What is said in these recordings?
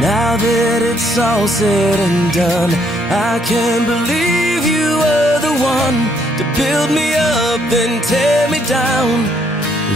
Now that it's all said and done, I can't believe you were the one to build me up, then tear me down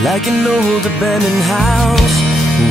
like an old abandoned house.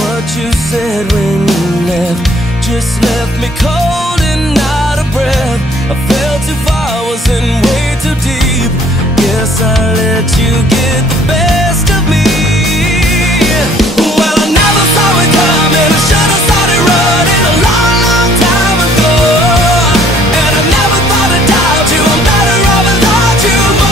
What you said when you left just left me cold and out of breath. I fell too far, was in